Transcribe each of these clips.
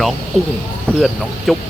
น้องกุ้งเพื่อนน้องจุ๊บ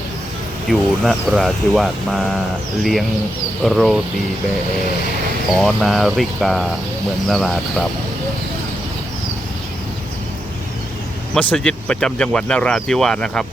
อยู่นราธิวาสมาเลี้ยงโรตีแบแอหอนาริกาเมืองนาราครับ มัสยิดประจำจังหวัดนราธิวาสนะครับ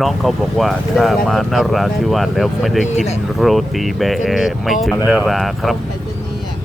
น้องเขาบอกว่าถ้ามานราธิวาสแล้วไม่ได้กินโรตีแบแอไม่ถึงนราครับไปที่นี่อะ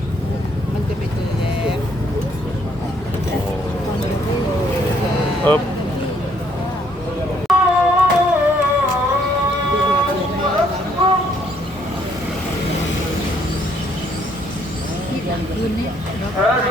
มันจะไปเจอแย้มเออ คืนนี่เราก็ไป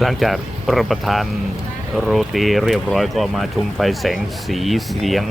หลังจากรับประทานโรตีเรียบร้อยก็มาชมไฟแสงสีเสียง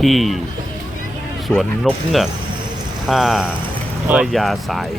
ที่สวนนกเงือกท่าพระยาสาย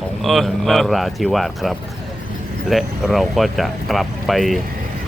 ของเมืองนราธิวาสครับ และเราก็จะกลับไป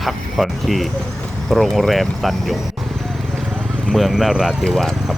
พักผ่อนที่ โรงแรมตันยงเมืองนราธิวาสครับ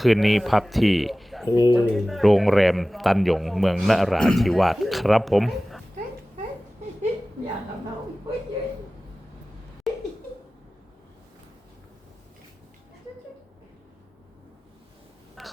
คืนนี้พักที่โรงแรมตันยงเมืองนราธิวาสครับผม